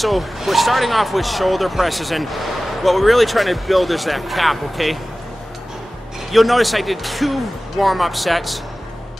so we're starting off with shoulder presses, and what we're really trying to build is that cap, okay? You'll notice I did two warm-up sets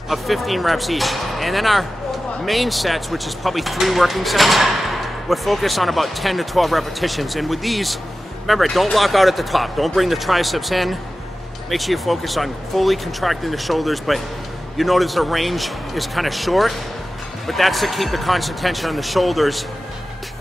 of 15 reps each, and then our main sets, which is probably three working sets, we're focused on about 10 to 12 repetitions. And with these, remember, don't lock out at the top. Don't bring the triceps in. Make sure you focus on fully contracting the shoulders, but you notice the range is kind of short, but that's to keep the constant tension on the shoulders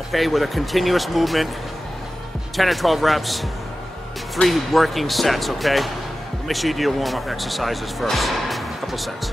okay, with a continuous movement, 10 or 12 reps, three working sets, okay? Make sure you do your warm-up exercises first, a couple sets.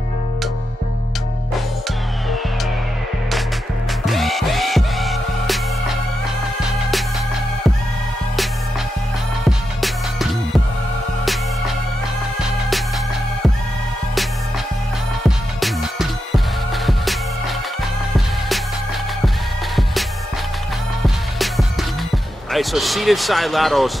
All right, so seated side laterals,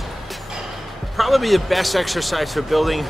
probably the best exercise for building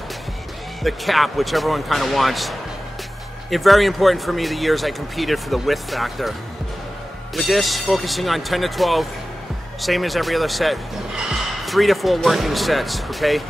the cap, which everyone kind of wants. It's very important for me the years I competed for the width factor. With this, focusing on 10 to 12, same as every other set, three to four working sets, okay?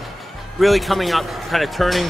Really coming up, kind of turning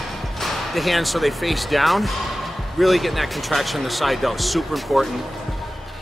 the hands so they face down, really getting that contraction in the side delt, super important.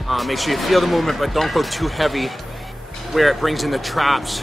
Uh, make sure you feel the movement, but don't go too heavy where it brings in the traps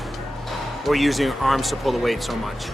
or using your arms to pull the weight so much.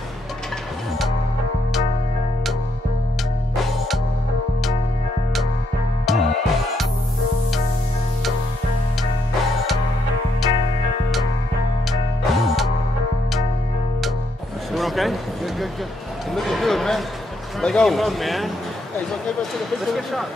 Doing okay? Good, good, good. You're looking good, man. Let go. Keep up, man. Hey, it's okay if I take a picture? Let's get shot.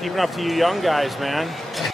Keeping up to you young guys, man.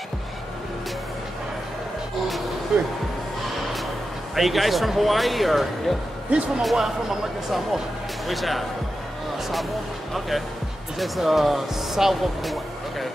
Are you guys from Hawaii or Yeah. He's from Hawaii. I'm from American Samoa. where's that? Uh, Samoa. Okay. It's just uh, south of Hawaii. Okay.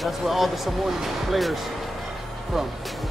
That's where all the Samoan players from,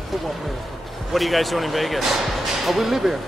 football players from. What are you guys doing in Vegas? Oh, we live here.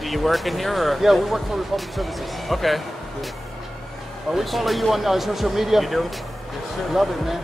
Do you working here or? Yeah, we work for Republic Services. Okay. Uh, we follow you on uh, social media. You do? Love it, man.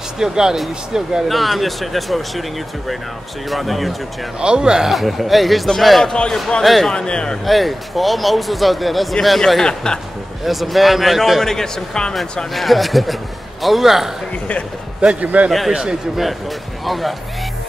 Still got it. You still got it. No, I'm just that's why we're shooting YouTube right now. So you're on the YouTube channel. All right. hey, here's the Shout man. out to all your brothers hey, on there. Hey, for all my Usos out there, that's a Yeah, man right here. That's a I, man mean, I right know there. I'm gonna get some comments on that. All right. yeah. Thank you, man. I Yeah, yeah. appreciate you, man. Yeah, of course, man. All right.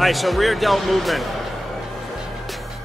All right, so rear delt movement.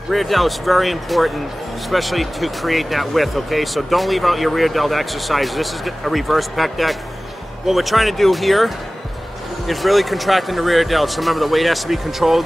Rear delt's very important, especially to create that width, okay? So don't leave out your rear delt exercise. This is a reverse pec deck. What we're trying to do here is really contracting the rear delt. So remember, the weight has to be controlled.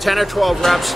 10 or 12 reps.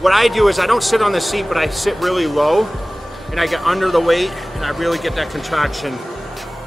What I do is I don't sit on the seat, but I sit really low and I get under the weight and I really get that contraction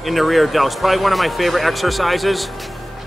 in the rear delt. It's probably one of my favorite exercises.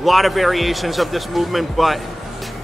A lot of variations of this movement, but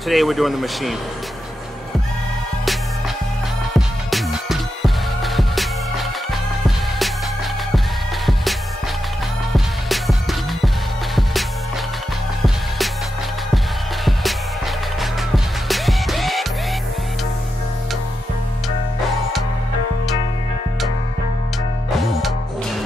today we're doing the machine.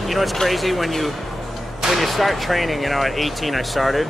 You know what's crazy when you when you start training, you know, at 18 I started.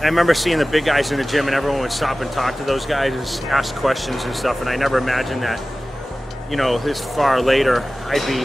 I remember seeing the big guys in the gym and everyone would stop and talk to those guys and ask questions and stuff and I never imagined that, you know, this far later I'd be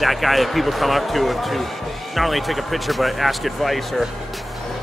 that guy that people come up to and to not only take a picture but ask advice or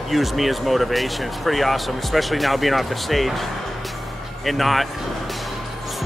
use me as motivation. It's pretty awesome, especially now being off the stage and not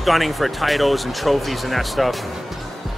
gunning for titles and trophies and that stuff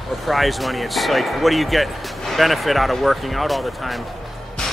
or prize money. It's like, what do you get benefit out of working out all the time?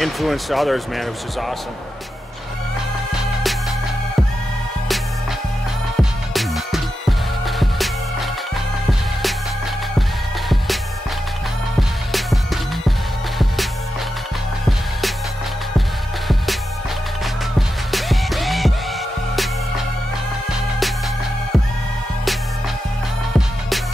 Influence to others, man, which is awesome.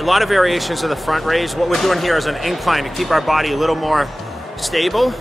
A lot of variations of the front raise. What we're doing here is an incline to keep our body a little more stable.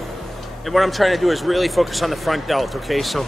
And what I'm trying to do is really focus on the front delt, okay? So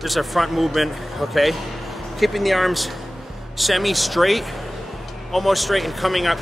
there's a front movement, okay? Keeping the arms semi-straight, almost straight and coming up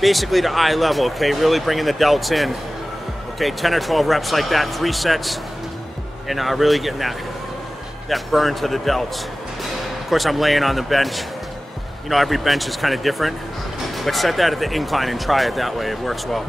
basically to eye level, okay? Really bringing the delts in, okay? 10 or 12 reps like that, three sets, and uh, really getting that, that burn to the delts. Of course, I'm laying on the bench. You know, every bench is kind of different, but set that at the incline and try it that way. It works well.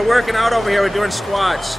We're working out over here. We're doing squats.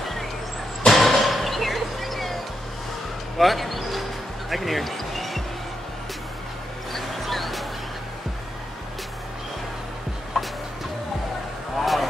What? I can hear. Oh.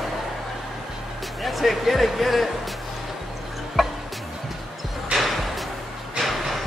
That's it. Get it. Get it.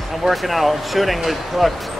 I'm working out. I'm shooting with look.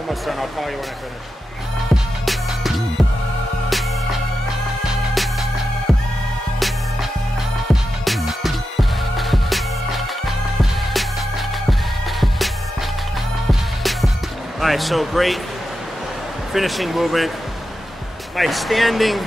Almost done. I'll call you when I finish. All right, so great finishing movement. My standing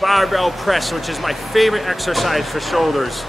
barbell press, which is my favorite exercise for shoulders.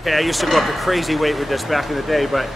Okay, I used to go up to crazy weight with this back in the day, but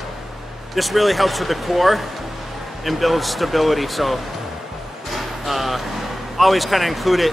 this really helps with the core and builds stability. So uh, always kind of include it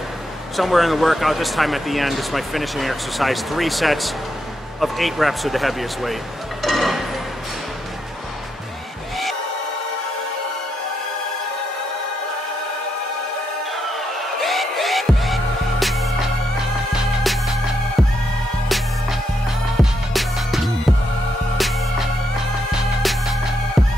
somewhere in the workout. This time at the end, it's my finishing exercise. Three sets of eight reps with the heaviest weight.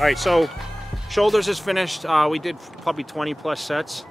All right, so shoulders is finished. Uh, we did probably 20 plus sets.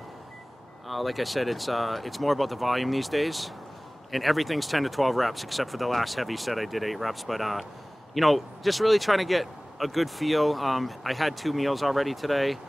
Uh, like I said, it's uh, it's more about the volume these days, and everything's 10 to 12 reps, except for the last heavy set I did eight reps. But uh, you know, just really trying to get a good feel. Um, I had two meals already today.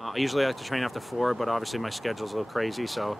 Uh, I usually like to train after four, but obviously my schedule's a little crazy, so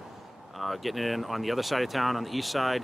uh, getting in on the other side of town, on the east side.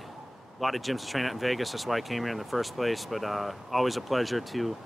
A lot of gyms to train at in Vegas. That's why I came here in the first place. But always a pleasure to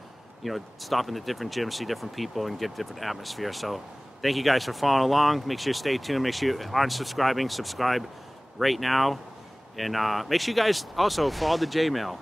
you know, stop into different gyms, see different people, and get different atmosphere. So, thank you guys for following along. Make sure you stay tuned. Make sure you aren't subscribing, subscribe right now, and uh, make sure you guys also follow the Jaymail.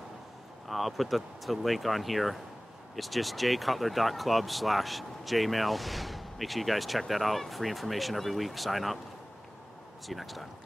Uh, I'll put the, the link on here. It's just jaycutler.club slash jaymail. Make sure you guys check that out. Free information every week. Sign up. See you next time.